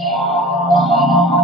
Oh,